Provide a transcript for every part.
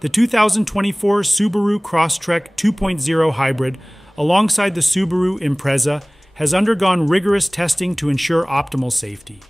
The 2024 Subaru Crosstrek 2.0 Hybrid, alongside the Subaru Impreza, has undergone rigorous testing to ensure optimal safety.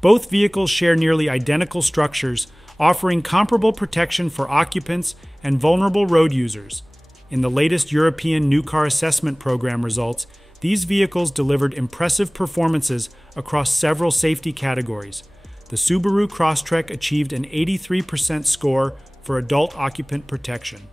Both vehicles share nearly identical structures, offering comparable protection for occupants and vulnerable road users. In the latest European New Car Assessment Program results, these vehicles delivered impressive performances across several safety categories. The Subaru Crosstrek achieved an 83% score for adult occupant protection.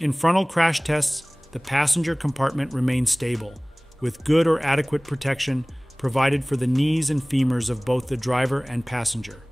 In frontal crash tests, the passenger compartment remained stable, with good or adequate protection provided for the knees and femurs of both the driver and passenger.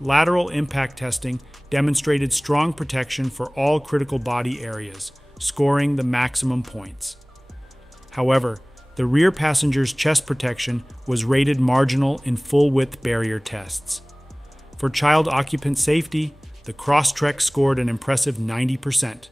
Lateral impact testing demonstrated strong protection for all critical body areas, scoring the maximum points. However, the rear passenger's chest protection was rated marginal in full width barrier tests. For child occupant safety, the Crosstrek scored an impressive 90%.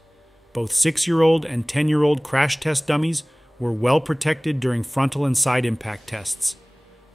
Both 6 year old and 10 year old crash test dummies were well protected during frontal and side impact tests.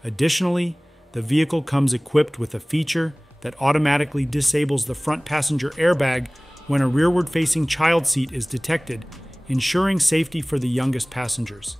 Additionally, the vehicle comes equipped with a feature that automatically disables the front passenger airbag when a rearward facing child seat is detected, ensuring safety for the youngest passengers.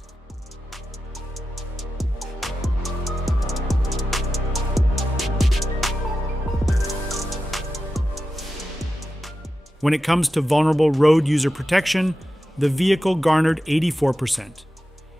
When it comes to vulnerable road user protection, the vehicle garnered 84%.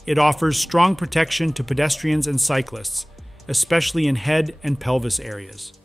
It offers strong protection to pedestrians and cyclists, especially in head and pelvis areas.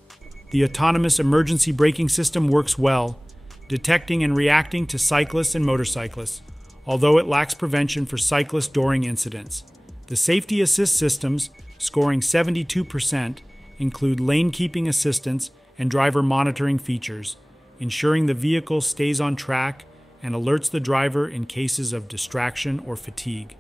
The autonomous emergency braking system works well, detecting and reacting to cyclists and motorcyclists, although it lacks prevention for cyclists during incidents. The safety assist systems, scoring 72%, include lane keeping assistance and driver monitoring features, ensuring the vehicle stays on track and alerts the driver in cases of distraction or fatigue.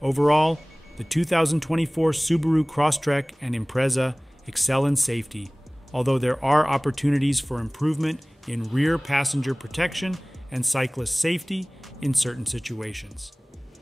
Overall, the 2024 Subaru Crosstrek and Impreza excel in safety, although there are opportunities for improvement in rear passenger protection and cyclist safety in certain situations.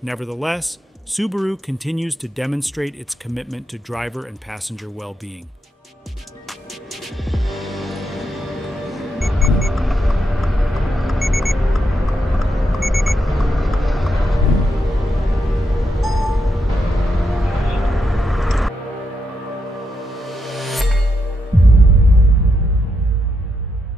Nevertheless, Subaru continues to demonstrate its commitment to driver and passenger well being.